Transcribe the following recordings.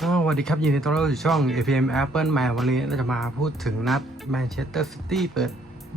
สวัสดีครับ ยินดีต้อนรับสู่ช่อง APM Apple แมวันนี้เราจะมาพูดถึงนัดแมนเชสเตอร์ซิตี้เปิด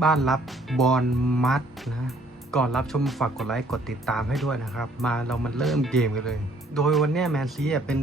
บ้านรับบอลมัดนะ ก่อนรับชมฝากกดไลค์กดติดตามให้ด้วยนะครับ มาเรามันเริ่มเกมกันเลย โดยวันนี้แมนซีเป็น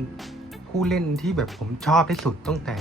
ผู้เล่นที่แบบผมชอบที่สุดตั้งแต่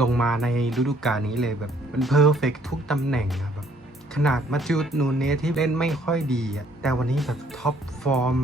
ลงมาในฤดูกาลนี้เลยแบบเป็นเพอร์เฟกทุกตำแหน่งอะแบบขนาดมาติวนูเนสที่เล่นไม่ค่อยดีแต่วันนี้แบบท็อปฟอร์ม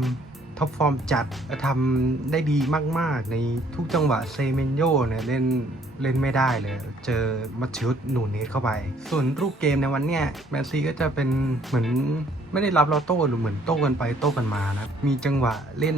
ท็อปฟอร์มจัดทำได้ดีมาก ๆ ในทุกจังหวะเซเมนโยเนี่ยเล่นเล่นไม่ได้เลย เจอมัตชิวหนูเนสเข้าไป ส่วนรูปเกมในวันเนี้ยแมนซีก็จะเป็นเหมือนไม่ได้รับเราโต้หรือเหมือนโต้กันไปโต้กันมานะมีจังหวะเล่น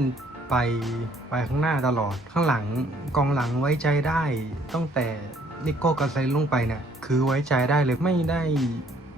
ไปไปข้างหน้าตลอดข้างหลังกองหลังไว้ใจได้ตั้งแต่นิโก้กาไซลงไปเนี่ยคือไว้ใจได้เลยไม่ได้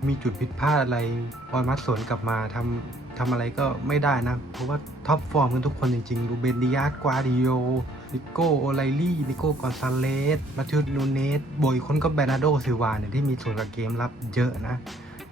มีจุดผิดพลาดอะไรบอลมัดสวนกลับมาทำทำอะไรก็ไม่ได้นะ เพราะว่าท็อปฟอร์มกันทุกคนจริงๆดูเบนดิยาสกวาดิโอนิโก้โอไลลี่นิโก้กอนซาเลสมาทิวนูเนสโบยคนก็แบรนาโดซิวาเนี่ยที่มีส่วนกับเกมรับเยอะนะ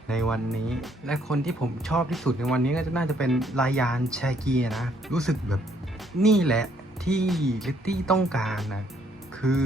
ในวันนี้และคนที่ผมชอบที่สุดในวันนี้ก็น่าจะเป็นลายานแชกีนะ รู้สึกแบบนี่แหละที่ลิตตี้ต้องการนะ คือ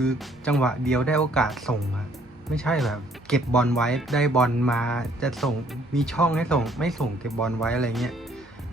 จังหวะเดียวได้โอกาสส่งอะ ไม่ใช่แบบ เก็บบอลไว้ได้บอลมาจะส่งมีช่องให้ส่ง ไม่ส่งเก็บบอลไว้อะไรเงี้ย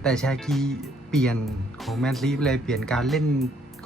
แต่แชร์คีเปลี่ยนของแมนซีเลยเปลี่ยนการเล่น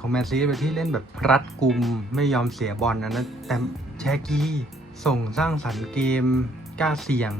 ของแมนซีไปที่เล่นแบบรัดกุมไม่ยอมเสียบอลนะนะแต่แชร์คีส่งสร้างสรรค์เกมกล้าเสี่ยง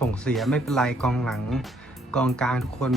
ส่งเสียไม่เป็นไรกองหลัง กองกลางทุกคน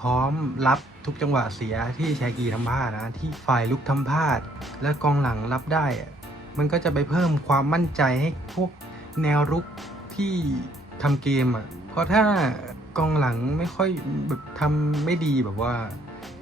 พร้อมรับทุกจังหวะเสียที่แชกีทำพลาดนะที่ฝ่ายลุกทำพลาด และกองหลังรับได้อะ มันก็จะไปเพิ่มความมั่นใจให้พวกแนวรุกที่ทำเกมอะ เพราะถ้ากองหลังไม่ค่อยแบบทำไม่ดีแบบว่า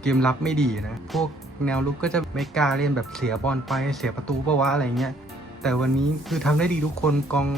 เกมรับไม่ดีนะ พวกแนวรุกก็จะไม่กล้าเล่นแบบเสียบอลไปเสียประตูปะวะอะไรเงี้ย แต่วันนี้คือทำได้ดีทุกคนกอง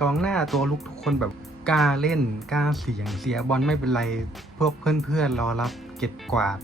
กองหน้าตัวลุกทุกคนแบบกล้าเล่นกล้าเสียงเสียบอลไม่เป็นไรพวกเพื่อนๆรอรับเก็บกวาด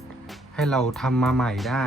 ให้เราทำมาใหม่ได้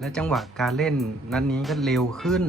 และจังหวะการเล่นนั้นนี้ก็เร็วขึ้น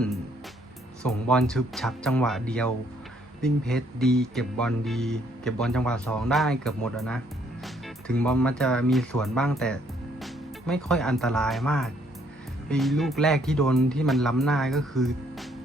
ส่งบอลชุบฉับจังหวะเดียววิ่งเพชรดี เก็บบอลดี เก็บบอลจังหวะสองได้เกือบหมดแล้วนะ ถึงบอลมันจะมีส่วนบ้างแต่ไม่ค่อยอันตรายมากไอ้ลูกแรกที่โดนที่มันล้ำหน้าก็คือ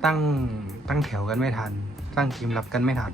ตั้งตั้งแถวกันไม่ทัน ตั้งเกมรับกันไม่ทัน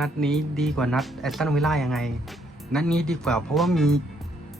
นัดนี้ดีกว่านัดแอสตันวิลล่ายังไง นัดนี้ดีกว่าเพราะว่ามี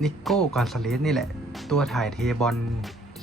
นิโก้กอนซาเลสนี่แหละ ตัวถ่ายเทบอล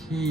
ที่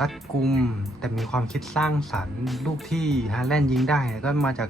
รัดกุม แต่มีความคิดสร้างสรรค์ ลูกที่ฮาแลนด์ยิงได้ก็มาจาก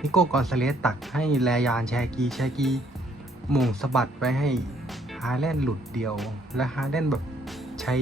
นิโก้กอนซาเลสตักให้แลยานแชกีแชกีมงสะบัดไปให้ฮาแลนด์หลุดเดียว และฮาแลนด์แบบใช้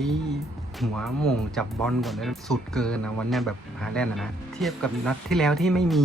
หัวมงจับบอลก่อนแล้วสุดเกินนะวันนี้แบบฮาแลนด์นะนะเทียบกับนัดที่แล้วที่ไม่มี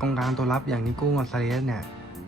กองกลางตัวรับอย่างนิโก้กอนซาเลสเนี่ย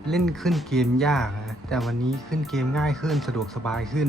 เล่นขึ้นเกมยากนะแต่วันนี้ขึ้นเกมง่ายขึ้นสะดวกสบายขึ้น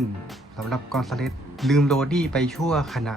สำหรับกอนซาเลส ลืมโรดี้ไปชั่วขณะ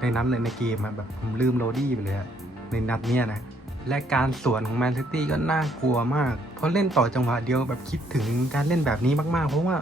ในนั้นเลยในเกมอะแบบผมลืมโรดี้ไปเลยอะในนัดเนี้ยนะและการสวนของแมนซิตี้ก็น่ากลัวมาก เพราะเล่นต่อจังหวะเดียวแบบคิดถึงการเล่นแบบนี้มาก ๆ เพราะว่า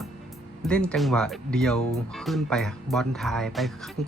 เล่นจังหวะเดียวขึ้นไปบอลทายไป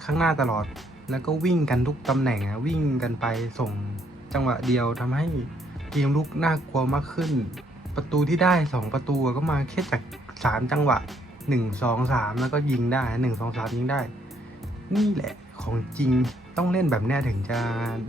ข้างหน้าตลอด แล้วก็วิ่งกันทุกตำแหน่งอะวิ่งกันไปส่งจังหวะเดียวทำให้เกมลุกน่ากลัวมากขึ้น ประตูที่ได้สองประตูก็มาแค่จากสามจังหวะ หนึ่งสองสามแล้วก็ยิงได้หนึ่งสองสามยิงได้ นี่แหละของจริงต้องเล่นแบบเนี้ยถึงจะ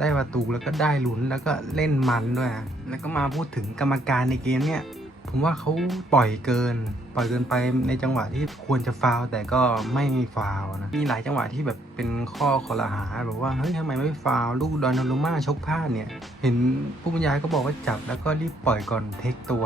ได้ประตูแล้วก็ได้ลุ้นแล้วก็เล่นมันด้วยนะแล้วก็มาพูดถึงกรรมการในเกมเนี่ยผมว่าเขาปล่อยเกิน ปล่อยเกินไปในจังหวะที่ควรจะฟาวแต่ก็ไม่ฟาวนะมีหลายจังหวะที่แบบเป็นข้อคอรหาแบบว่าเฮ้ยทำไมไม่ฟาวลูกดอนนารุม่าชกพลาดเนี่ย เห็นผู้บรรยายก็บอกว่าจับแล้วก็รีบปล่อยก่อนเทคตัว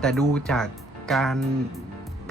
แต่ดูจากการ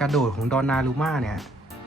กระโดดของดอนนารุม่าเนี่ย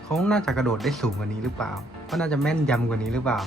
เขาน่าจะกระโดดได้สูงกว่านี้หรือเปล่าก็น่าจะแม่นยำกว่านี้หรือเปล่า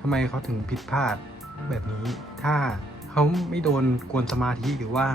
ทำไมเขาถึงผิดพลาดแบบนี้ ถ้าเขาไม่โดนกวนสมาธิหรือว่า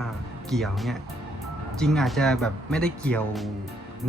เกี่ยวเนี่ยจริงอาจจะแบบไม่ได้เกี่ยว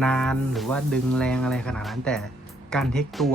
นานหรือว่าดึงแรงอะไรขนาดนั้น แต่การเทคตัว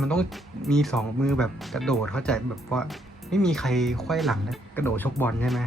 มันต้องมีสองมือแบบกระโดดเข้าใจแบบว่าไม่มีใครควยหลังนะกระโดดชกบอลใช่ไหม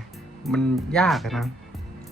มันยากนะ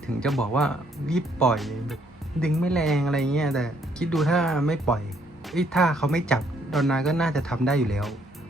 ถึงจะบอกว่ารีบปล่อยแบบ ดึงไม่แรงอะไรเงี้ยแต่คิดดูถ้าไม่ปล่อยเอ้ถ้าเขาไม่จับดอนนาก็น่าจะทำได้อยู่แล้ว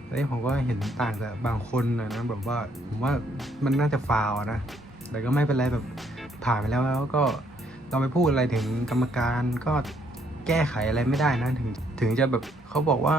แล้วผมก็เห็นต่างกับบางคนนะแบบว่าผมว่ามันน่าจะฟาวล์อะนะ แต่ก็ไม่เป็นไรแบบผ่านไปแล้วแล้วก็เราไปพูดอะไรถึงกรรมการก็แก้ไขอะไรไม่ได้นะถึงถึงจะแบบเขาบอกว่า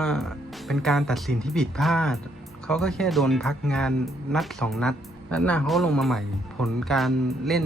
เป็นการตัดสินที่ผิดพลาดเขาก็แค่โดนพักงานนัดสองนัดนัดหน้าเขาลงมาใหม่ ผลการเล่น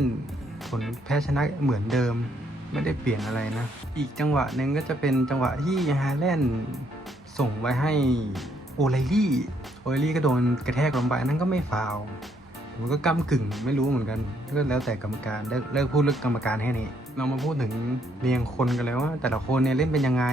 ผลแพ้ชนะเหมือนเดิม ไม่ได้เปลี่ยนอะไรนะ อีกจังหวะหนึ่งก็จะเป็นจังหวะที่ฮาแลนด์ส่งไว้ให้โอไลลี่ โอไลลี่ก็โดนกระแทกลงไปนนั้นก็ไม่ฟาว มันก็ก้ากึ่งไม่รู้เหมือนกัน ก็แล้วแต่กรรมการเลิกพูดเรื่องกรรมการแค่นี้ เรามาพูดถึงเรียงคนกันเลยว่า แต่ละคนเนี่ยเล่นเป็นยังไง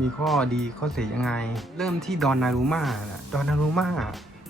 มีข้อดีข้อเสียยังไง เริ่มที่ดอนนารูมาดอนนารูมา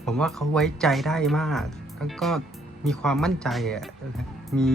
ผมว่าเขาไว้ใจได้มาก แล้วก็มีความมั่นใจอะ มี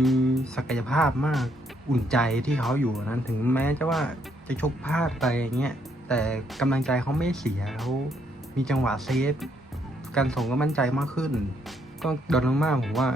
ศักยภาพมาก อุ่นใจที่เขาอยู่นั้นถึงแม้จะว่าจะชกพลาดไปอย่างเงี้ยแต่กำลังใจเขาไม่เสียเขามีจังหวะเซฟการส่งก็มั่นใจมากขึ้น ก็ดอนนารูมาผมว่า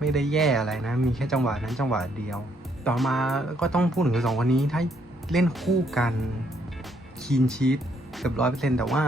ไม่ได้แย่อะไรนะ มีแค่จังหวะนั้นจังหวะเดียว ต่อมาก็ต้องพูดถึงสองคนนี้ถ้าเล่นคู่กันคีนชีตเกือบร้อยเปอร์เซ็นต์แต่ว่า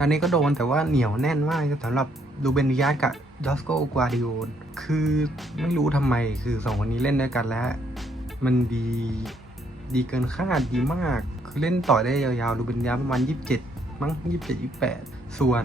อันนี้ก็โดนแต่ว่าเหนียวแน่นมากสำหรับลูเบนดิยาสกับดอสโกกวาดิโอคือไม่รู้ทำไมคือสองคนนี้เล่นด้วยกันแล้ว มันดีดีเกินคาดดีมาก คือเล่นต่อได้ยาวๆลูเบนยาประมาณยี่สิบเจ็ดมั้งยี่สิบเจ็ดยี่แปดส่วน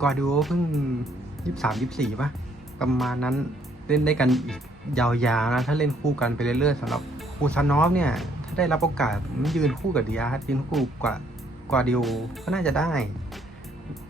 กวาดิโอเพิ่งยี่สามยี่สี่ป่ะ ประมาณนั้นเล่นได้กันอีกยาวๆนะ ถ้าเล่นคู่กันไปเรื่อยๆสำหรับคูซานอฟเนี่ย ถ้าได้รับโอกาสมันยืนคู่กับดิอาร์ตยืนคู่กว่ากว่าดิโอก็น่าจะได้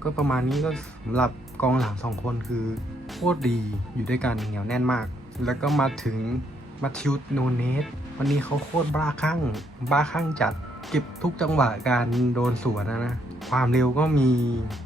ก็ประมาณนี้ก็สำหรับกองหลังสองคนคือโคตรดีอยู่ด้วยกันเหนียวแน่นมาก แล้วก็มาถึง มาทิวโนเนสวันนี้เขาโคตรบ้าคลั่งบ้าคลั่งจัดเก็บทุกจังหวะการโดนสวนนะนะ ความเร็วก็มี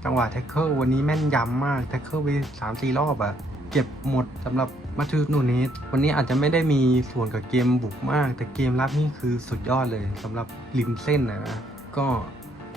จังหวะแท็กเกิลวันนี้แม่นยำมากแท็กเกิลไปสามสี่รอบอะเก็บหมดสำหรับมาทิวโนเนสวันนี้อาจจะไม่ได้มีส่วนกับเกมบุกมาก แต่เกมรับนี่คือสุดยอดเลยสำหรับริมเส้นนะนะก็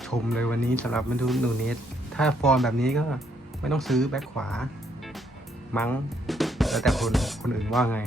ชมเลยวันนี้สำหรับมาทิวโนเนสถ้าฟอร์มแบบนี้ก็ไม่ต้องซื้อแบ็คขวา มั้งแล้วแต่คนคนอื่นว่าไง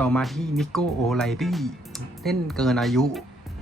ต่อมาที่นิโกโอไลดี้เล่นเกินอายุ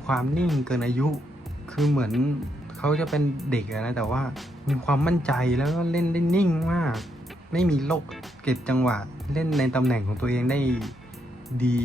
ความนิ่งเกินอายุ คือเหมือนเขาจะเป็นเด็กนะแต่ว่ามีความมั่นใจแล้วก็เล่นได้นิ่งมาก ไม่มีโรคเก็บจังหวะ เล่นในตำแหน่งของตัวเองได้ดี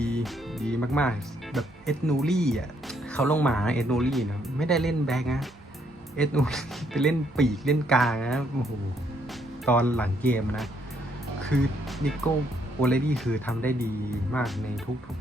ดีมากๆ แบบเอ็ดนูรี่อะเขาลงมาเอ็ดนูรี่นะไม่ได้เล่นแบ็กนะเอ็ดนูรี่ไปเล่นปีกเล่นกลางนะโอ้โหตอนหลังเกมนะ คือนิโก้ โอเลดี้คือทำได้ดีมากในทุกทุก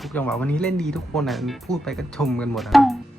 ทุกจังหวะวันนี้เล่นดีทุกคนอะพูดไปก็ชมกันหมดอะ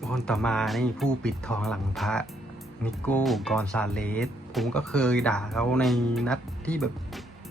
คนต่อมานี่ผู้ปิดทองหลังพระนิโก้กอนซาเลสผมก็เคยด่าเขาในนัดที่แบบ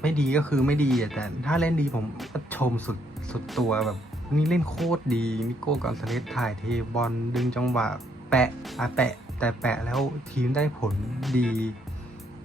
ไม่ดีก็คือไม่ดีแต่ถ้าเล่นดีผมก็ชมสุดสุดตัวแบบนี่เล่นโคตรดีนิโก้กอนซาเลสถ่ายเทบอลดึงจังหวะแปะอะแปะ แต่แปะแล้วทีมได้ผลดี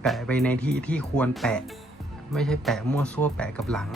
แปะไปในที่ที่ควรแปะ ไม่ใช่แปะมั่วซั่วแปะกับหลัง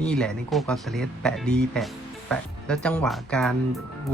นี่แหละนิโก้กอนซาเลสแปะดีแปะแปะ แล้วจังหวะการ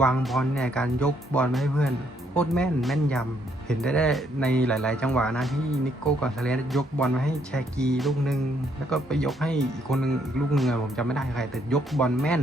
วางบอลเนี่ยการยกบอลมาให้เพื่อนโคตรแม่นแม่นยำ เห็นได้ได้ในหลาย ๆ จังหวะนะที่นิโก้กอนซาเลสยกบอลมาให้แชกีลูกหนึ่งแล้วก็ไปยกให้อีกคนหนึ่งอีกลูกหนึ่งอะผมจำไม่ได้ใครแต่ยกบอลแม่น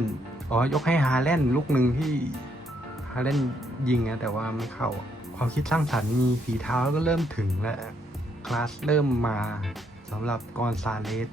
อ๋อยกให้ฮาแลนลูกหนึ่งที่ฮาแลนยิงนะแต่ว่าไม่เข้า ความคิดสร้างสรรค์มีฝีเท้าก็เริ่มถึงแล้วคลาสเริ่มมา สำหรับกอนซาเลส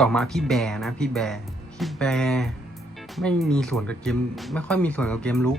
ต่อมาพี่แบร์นะ พี่แบร์พี่แบร์ไม่มีส่วนกับเกม ไม่ค่อยมีส่วนกับเกมลุก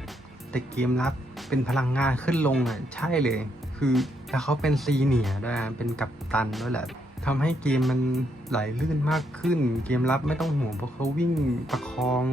แต่เกมรับเป็นพลังงานขึ้นลงอะใช่เลย คือแล้วเขาเป็นซีเนียด้วยเป็นกัปตันด้วยแหละทำให้เกมมันไหลลื่นมากขึ้น เกมรับไม่ต้องห่วงเพราะเขาวิ่งประคอง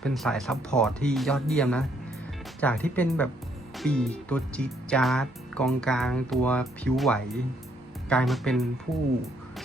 เป็นสายซับพอร์ตที่ยอดเยี่ยมนะ จากที่เป็นแบบปีกตัวจี๊ดจาร์ดกองกลางตัวผิวไหว กลายมาเป็นผู้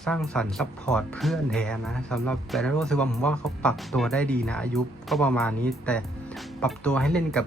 สร้างสรรค์ซัพพอร์ตเพื่อนแทนนะสำหรับแบรโดซิลวาผมว่าเขาปรับตัวได้ดีนะอายุก็ประมาณนี้ แต่ปรับตัวให้เล่นกับ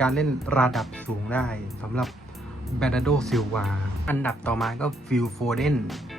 การเล่นระดับสูงได้สำหรับแบรโดซิลวาอันดับต่อมาก็ฟิลโฟเดน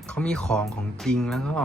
เขามีของของจริงแล้วก็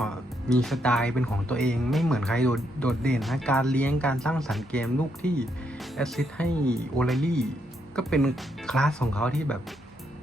มีสไตล์เป็นของตัวเองไม่เหมือนใครโดดโดดเด่นนะการเลี้ยงการสร้างสรรค์เกมลูกที่แอสซิสให้โอเลลี่ก็เป็นคลาสของเขาที่แบบ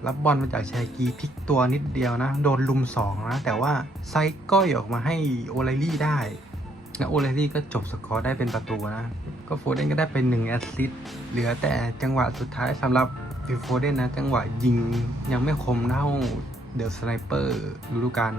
รับบอลมาจากแชกีพลิกตัวนิดเดียวนะ โดนลุมสองนะ แต่ว่าไซก้อยออกมาให้โอไลลี่ได้แล้วโอไลลี่ก็จบสกอร์ได้เป็นประตูนะ ก็โฟเดนก็ได้เป็นหนึ่งแอสซิสต์เหลือแต่จังหวะสุดท้ายสำหรับฟิลโฟเดนนะ จังหวะยิงยังไม่คมเท่าเดอะสไนเปอร์ฤดูกาล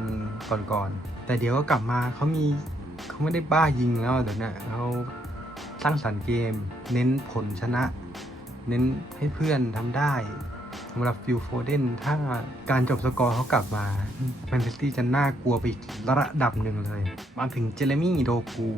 ก่อนๆ แต่เดี๋ยวก็กลับมาเขามีเขาไม่ได้บ้ายิงแล้วเดี๋ยวนี้เขาสร้างสรรค์เกม เน้นผลชนะ เน้นให้เพื่อนทำได้ สำหรับฟิลโฟเดนถ้าการจบสกอร์เขากลับมาแมนเชสเตอร์จะน่ากลัวไปอีกระดับหนึ่งเลย มาถึงเจเรมี่โดกู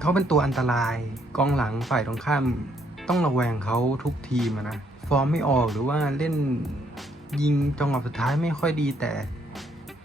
เขาเป็นตัวอันตรายกองหลังฝ่ายตรงข้ามต้องระแวงเขาทุกทีมนะ ฟอร์มไม่ออกหรือว่าเล่นยิงจังหวะสุดท้ายไม่ค่อยดีแต่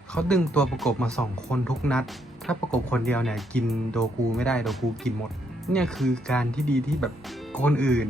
เขาดึงตัวประกบมาสองคนทุกนัด ถ้าประกบคนเดียวเนี่ยกินโดกูไม่ได้โดกูกินหมด เนี่ยคือการที่ดีที่แบบคนอื่น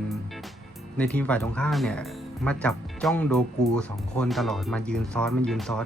ในทีมฝ่ายตรงข้ามเนี่ยมาจับ จ้องโดกูสองคนตลอดมายืนซ้อนมายืนซ้อน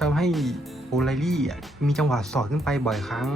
ทำให้โอไลลี่มีจังหวะสอดขึ้นไปบ่อยครั้ง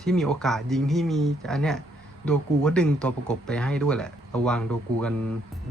ที่มีโอกาสยิงที่มีอันเนี้ยโดกูก็ดึงตัวประกบไปให้ด้วยแหละ ระวังโดกูกัน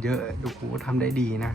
เยอะโดกูก็ทำได้ดีนะ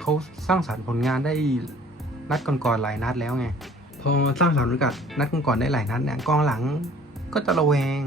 เขาสร้างสรรค์ผลงานได้นัดก่อนๆหลายนัดแล้วไง พอสร้างสรรค์กาสนัดก่อนๆได้หลายนัดเนี่ยกองหลังก็จะระแวง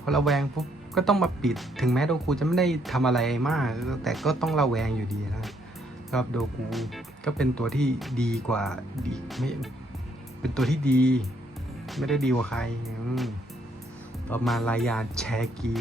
พอระแวงปุ๊บก็ต้องมาปิด ถึงแม้โดกูจะไม่ได้ทำอะไรมาก แต่ก็ต้องระแวงอยู่ดีนะ ครับโดกูก็เป็นตัวที่ดีกว่าดีไม่เป็นตัวที่ดี ไม่ได้ดีกว่าใครต่อมาลายานแชกี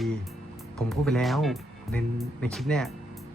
ผมพูดไปแล้วในในคลิปเนี่ย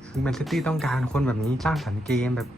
คือแมนซิตี้ต้องการคนแบบนี้สร้างสรรค์เกมแบบ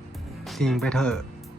เสี่ยงไปเถอะ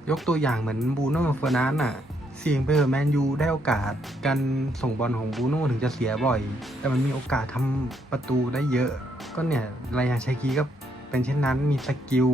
ยกตัวอย่างเหมือนบูโน่เฟอร์นันอะเสี่ยงไปเถอะแมนยูได้โอกาสการส่งบอลของบูโน่ถึงจะเสียบ่อย แต่มันมีโอกาสทำประตูได้เยอะ ก็เนี่ยรายานชกีก็เป็นเช่นนั้นมีสกิล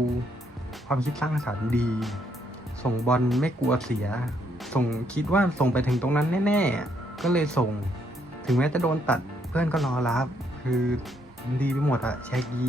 ความคิดสร้างสรรค์ดี ส่งบอลไม่กลัวเสีย ส่งคิดว่าส่งไปถึงตรงนั้นแน่ๆ ก็เลยส่ง ถึงแม้จะโดนตัดเพื่อนก็รอรับ คือดีไปหมดอะแชกี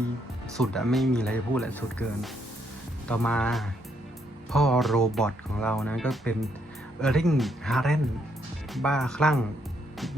สุดอะไม่มีอะไรจะพูดแหละสุดเกิน ต่อมาพ่อโรบอทของเรานะก็เป็นเออริงฮาร์เรนบ้าคลั่ง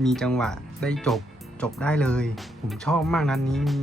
มีจังหวะได้จบจบได้เลย ผมชอบมากนั้นนี้มี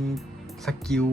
สกิล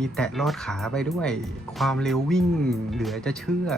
มีแตะลอดขาไปด้วย ความเร็ววิ่งเหลือจะเชื่อ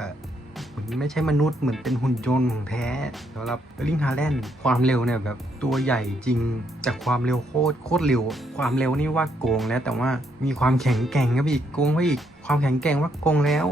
เหมือนไม่ใช่มนุษย์เหมือนเป็นหุ่นยนต์ของแท้สำหรับลิงฮาแลนด์ความเร็วเนี่ยแบบตัวใหญ่จริงแต่ความเร็วโคตรโคตรเร็ว ความเร็วนี่ว่าโกงแล้วแต่ว่ามีความแข็งแกร่งครับอีกโกงไว้อีก ความแข็งแกร่งว่าโกงแล้ว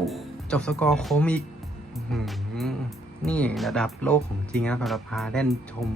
จบสกอร์โคมอีกนี่ระดับโลกของจริงนะสำหรับฮาแลนด์ชม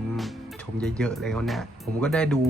ชมเยอะๆเลยคนเนี้ยผมก็ได้ดู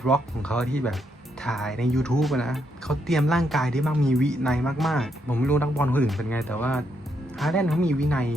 บล็อกของเขาที่แบบ ถ่ายใน YouTube อะนะเขาเตรียมร่างกายที่มากมีวินัยมากๆ ผมไม่รู้นักบอลคนอื่นเป็นไง แต่ว่าฮาร์แดนเขามีวินัย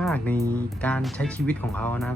มาก ๆ ในการใช้ชีวิตของเขานะ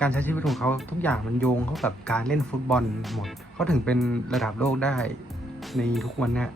การใช้ชีวิตของเขาทุกอย่างมันโยงเข้ากับการเล่นฟุตบอลหมดเขาถึงเป็นระดับโลกได้ในทุกวันเนี้ย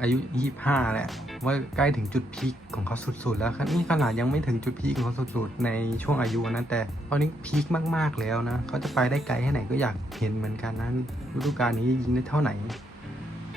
อายุ 25 แหละ ว่าใกล้ถึงจุดพีคของเขาสุดๆ แล้วครับนี่ขนาดยังไม่ถึงจุดพีคของเขาสุดๆ ในช่วงอายุนะ แต่ตอนนี้พีคมากๆแล้วนะ เขาจะไปได้ไกลแค่ไหนก็อยากเห็นเหมือนกันนะฤดูกาลนี้ยิงได้เท่าไหน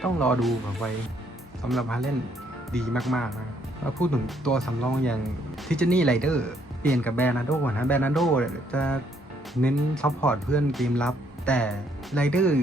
ต้องรอดูแบบไปสำหรับฮาเล่นดีมากๆนะมาพูดถึงตัวสำรองอย่างทิจนี่ไรเดอร์เปลี่ยนกับแบรนาโดนะแบรนาโดจะเน้นซัพพอร์ตเพื่อนเกมรับ แต่ไรเดอร์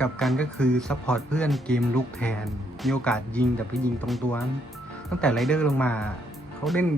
กลับกันก็คือซัพพอร์ตเพื่อนเกมลุกแทน มีโอกาสยิงแต่ไปยิงตรงตัว ตั้งแต่ไรเดอร์ลงมา เขาเล่น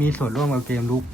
มีส่วนร่วมกับเกมลุก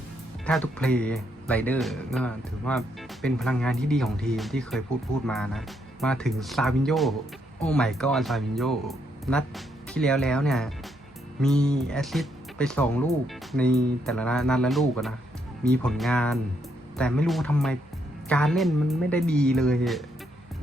แทบทุกเพลย์ไรเดอร์ก็ถือว่าเป็นพลังงานที่ดีของทีมที่เคยพูดพูดมานะ มาถึงซาวินโยโอ้ไม่ก็ซาวินโยนัดที่แล้วแล้วเนี่ย มีแอสซิสไปสองลูกในแต่ละนัดละลูกนะ มีผลงาน แต่ไม่รู้ทำไมการเล่นมันไม่ได้ดีเลย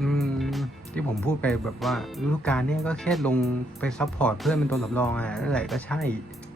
อืมที่ผมพูดไปแบบว่าฤดูกาลเนี้ยก็แค่ลงไปซัพพอร์ตเพื่อนเป็นตัวสำรองอะนั่นแหละก็ใช่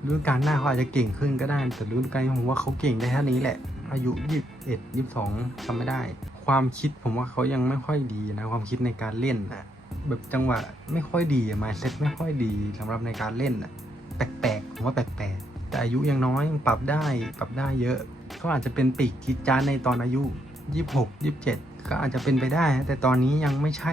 ฤดูกาลหน้าเขาอาจจะเก่งขึ้นก็ได้ แต่ฤดูกาลผมว่าเขาเก่งได้แค่นี้แหละ อายุยี่สิบเอ็ดยี่สิบสองทำไม่ได้ ความคิดผมว่าเขายังไม่ค่อยดีนะ ความคิดในการเล่นนะแบบจังหวะไม่ค่อยดีมายเซ็ตไม่ค่อยดีสำหรับในการเล่นอะแปลกๆผมว่าแปลกๆแต่อายุยังน้อยปรับได้ปรับได้เยอะก็อาจจะเป็นปีกจิตจานในตอนอายุ 26 27ก็อาจจะเป็นไปได้ แต่ตอนนี้ยังไม่ใช่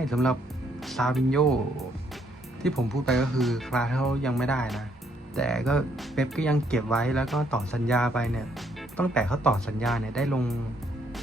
สำหรับซาวินโยที่ผมพูดไปก็คือคลาเขายังไม่ได้นะ แต่ก็เป๊ปก็ยังเก็บไว้แล้วก็ต่อสัญญาไปเนี่ยตั้งแต่เขาต่อสัญญาเนี่ยได้ลง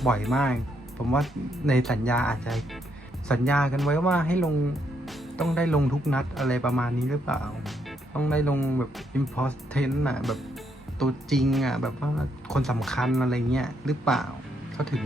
บ่อยมาก ผมว่าในสัญญาอาจจะสัญญากันไว้ว่าให้ลงต้องได้ลงทุกนัดอะไรประมาณนี้หรือเปล่า ต้องได้ลงแบบ important อะแบบตัวจริงอะแบบว่าคนสำคัญอะไรเงี้ยหรือเปล่า เขาถึง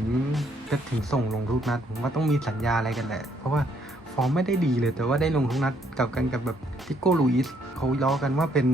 จะถึงส่งลงทุกนัด ผมว่าต้องมีสัญญาอะไรกันแหละ เพราะว่าฟอร์มไม่ได้ดีเลย แต่ว่าได้ลงทุกนัดกับกันกับแบบทิโก้ลุยส์เขาล้อกันว่าเป็น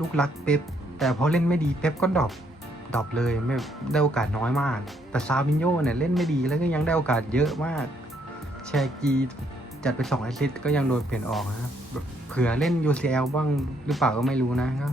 ลูกรักเป๊ปแต่พอเล่นไม่ดีเป๊ปก็ดรอปดรอปเลยไม่ได้โอกาสน้อยมาก แต่ซาวินโยเนี่ยเล่นไม่ดีแล้วก็ยังได้โอกาสเยอะมากแชกีจัดไปสองแอสซิสต์ก็ยังโดนเปลี่ยนออกนะครับแบบเผื่อเล่น UCL บ้างหรือเปล่าก็ไม่รู้นะก็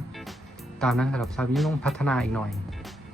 ตามนั้นสำหรับซาวินโยต้องพัฒนาอีกหน่อย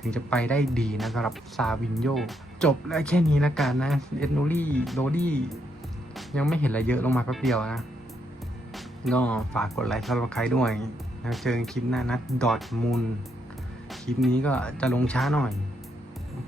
ถึงจะไปได้ดีนะสำหรับซาวินโยจบแล้วแค่นี้ละกันนะเอ็ดนูรี่โรดี้ยังไม่เห็นอะไรเยอะลงมาแป๊บเดียวนะก็ฝากกดไลค์ซับสไครด้วยแล้วเจอกันคลิปหน้านัดดอทมูลคลิปนี้ก็จะลงช้าหน่อย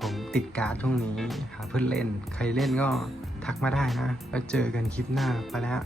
ผมติดการ์ดช่วงนี้หาเพื่อนเล่น ใครเล่นก็ทักมาได้นะ แล้วเจอกันคลิปหน้าไปแล้ว